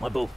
My ball.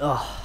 Ah.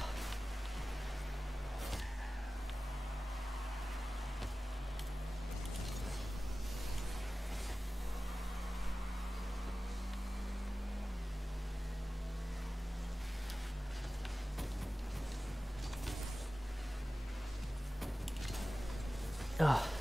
Ah. Oh. Oh.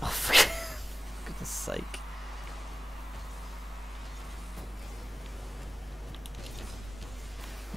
Oh, for goodness sake.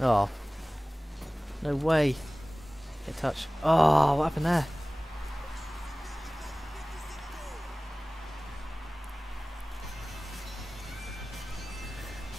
Oh. No way. Get touch. Oh, what happened there?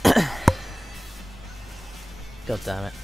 God damn it.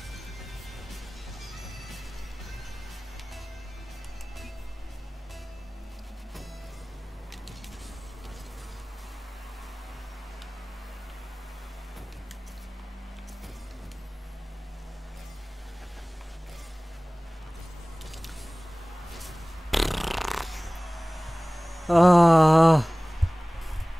Ah.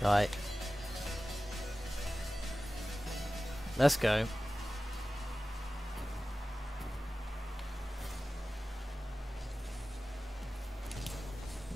Right. Let's go.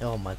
Oh my.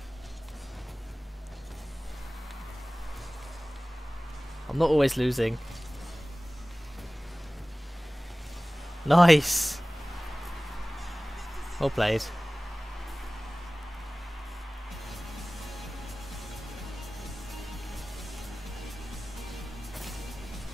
I'm not always losing. Nice! Well played.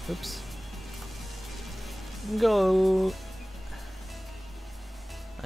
Oops. Go!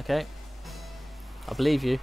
Okay. I believe you.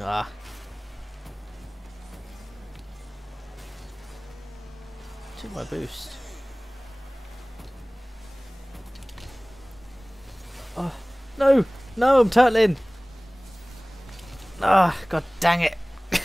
Ah. Took my boost. Oh, no! No, I'm turtling! Ah, god dang it!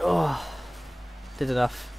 oh, did enough.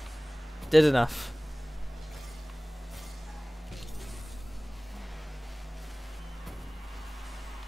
Did enough.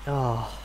Oh.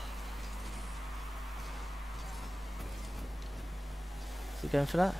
Going for that?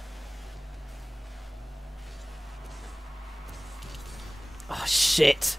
Oh shit!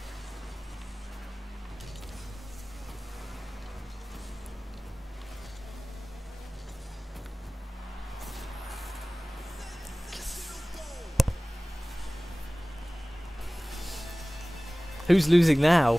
Who's losing now?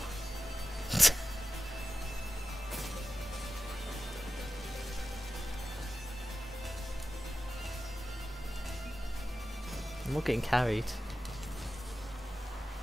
I'm not getting carried.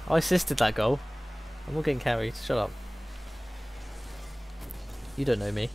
Oh, I assisted that goal. I'm not getting carried. Shut up. You don't know me.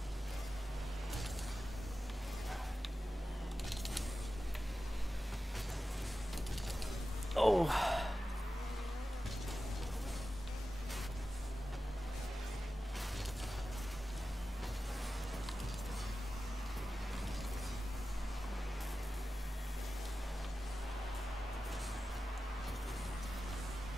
Oh.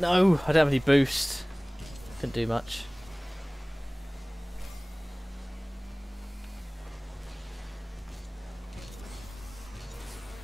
No, I don't have any boost. Couldn't do much.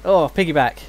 Oh, piggyback.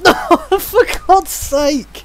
No, for God's sake!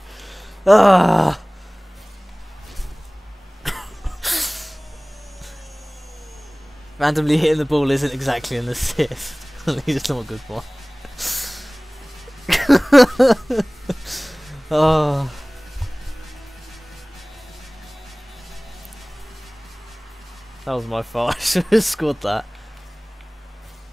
Ah. Randomly hitting the ball isn't exactly an assist. At least it's not a good one. Oh. That was my fault. I should have scored that.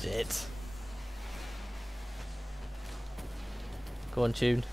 Shit. Go on, tune.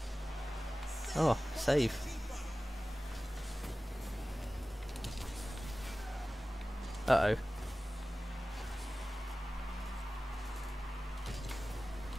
Oh, save. Uh oh.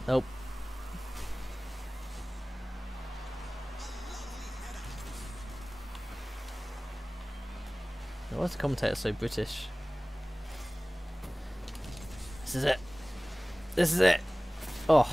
Nope. Why is the commentator so British? This is it. This is it. Oh.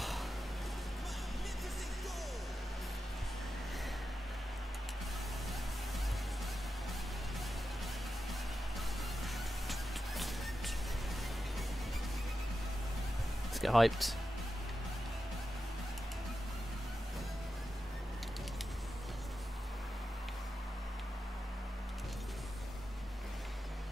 Let's get hyped.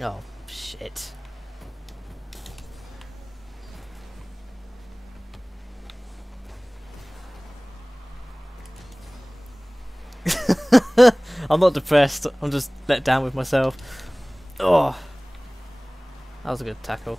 Oh, shit. I'm not depressed, I'm just let down with myself. Oh, that was a good tackle.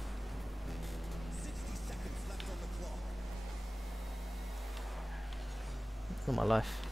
All my life.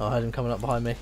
Oh, I heard him coming up behind me.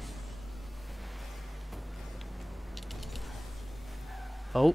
Oh.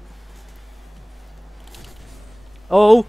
Oh!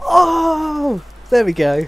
Oh! There we go.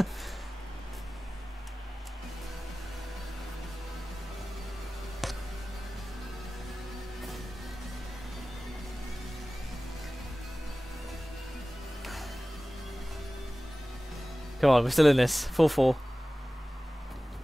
Come on, we're still in this. 4-4.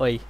Oi.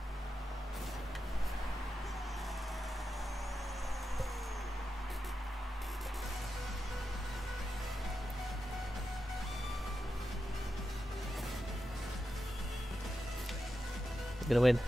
Gonna win.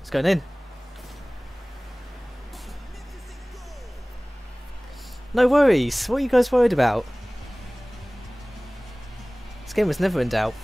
It's going in. No worries. What are you guys worried about? This game was never in doubt.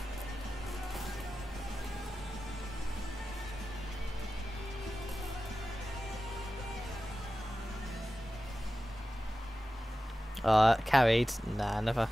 Uh, carried? Nah, never.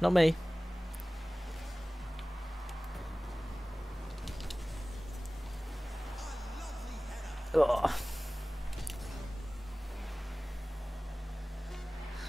Not me. Ugh.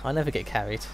I never get carried.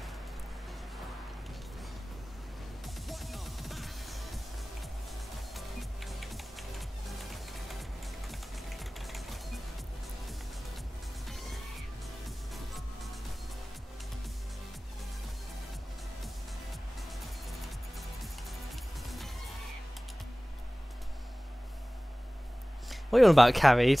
What are you on about carried?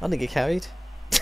I didn't get carried.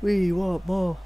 we want more.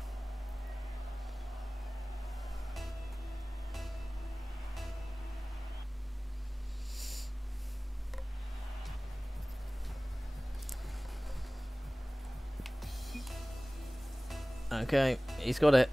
Okay, he's got it.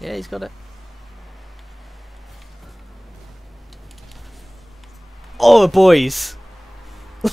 Yeah, he's got it. Oh, boys!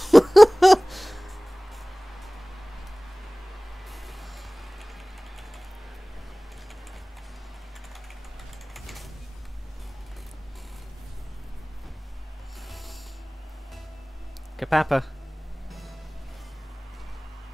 Kapapa.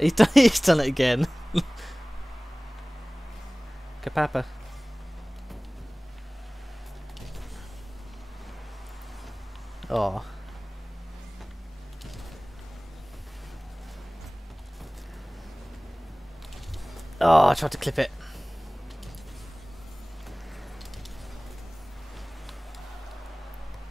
He's done, he's done it again. Kapapa. Oh. Oh, I tried to clip it.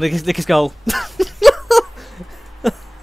Gonna nick his goal.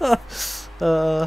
uh,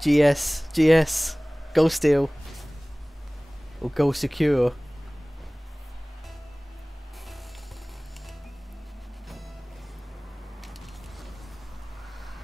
GS, GS, go steal, or goal secure.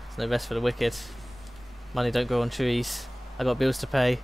There's no rest for the wicked. Money don't grow on trees. I got bills to pay.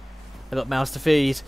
I got mouths to feed.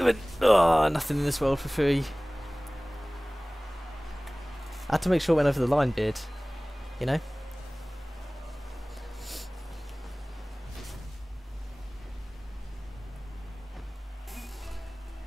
Oh, nothing in this world for free. I had to make sure it went over the line, beard. You know?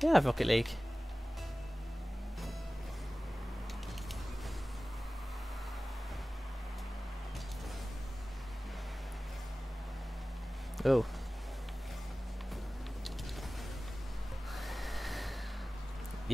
Yeah, Rocket League.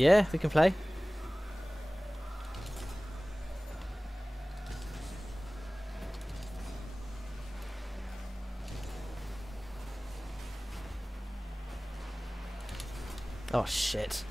Yeah, we can play. Oh shit.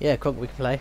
Yeah, Kronk, we can play.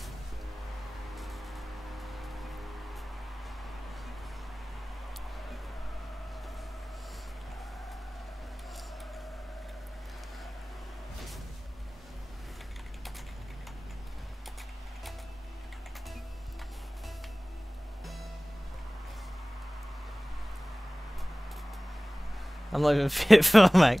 I'm not even fit for Mac.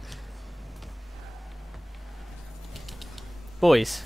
Boys.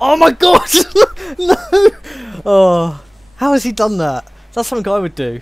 Oh my god! no! Oh, how has he done that? That's something I would do.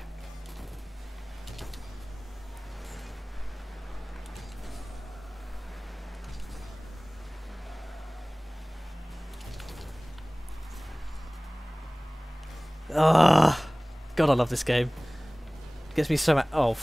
Ah, God, I love this game. Gets me so mad. Oh.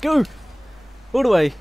Go! All do I?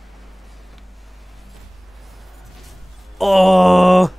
Oh!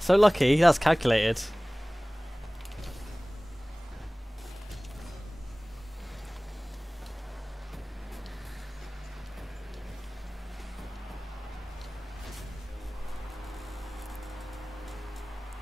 So lucky, that's calculated.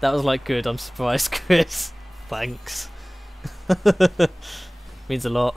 That was like good, I'm surprised, Chris. Thanks. Means a lot.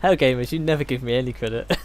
Hell gamers, you never give me any credit.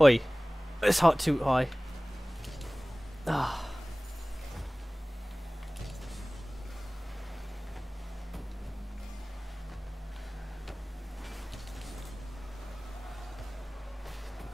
Oi. It's hot too high. Ah.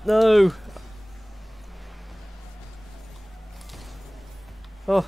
No. Oh.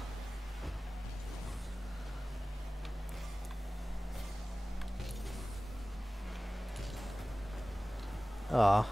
Ah.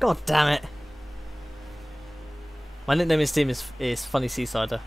God damn it. My nickname in Steam is, is Funny Seasider.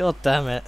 God damn it.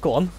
Go on.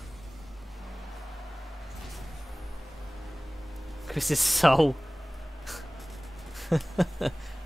Chris's soul.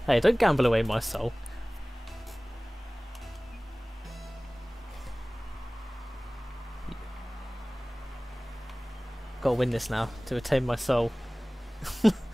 Hey, don't gamble away my soul. Gotta win this now to retain my soul.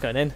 Going in?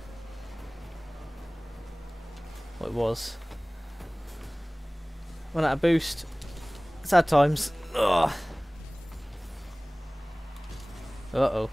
What it was. Went out of boost. Sad times. Ugh. Uh oh.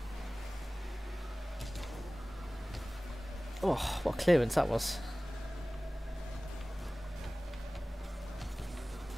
Oh, what clearance that was.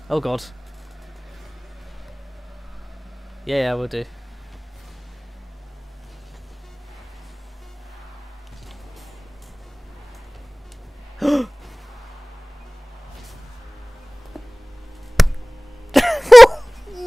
Oh god. Yeah, yeah, we'll do.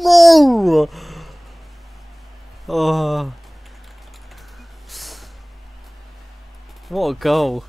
no! Oh. What a goal.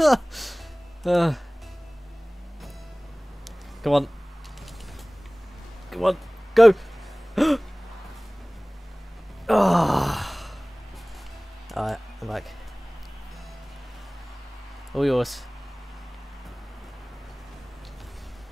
uh. Come on. Come on. Go! Ah. Alright, I'm back. All yours.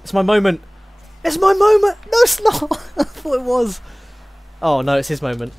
It's my moment. It's my moment. No, it's not. I thought it was. Oh no, it's his moment.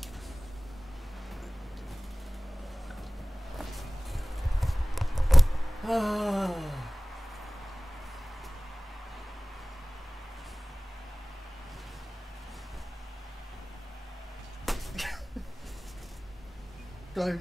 Don't,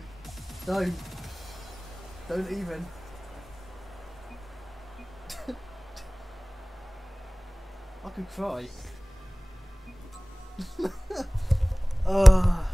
don't, don't even. I could cry. oh.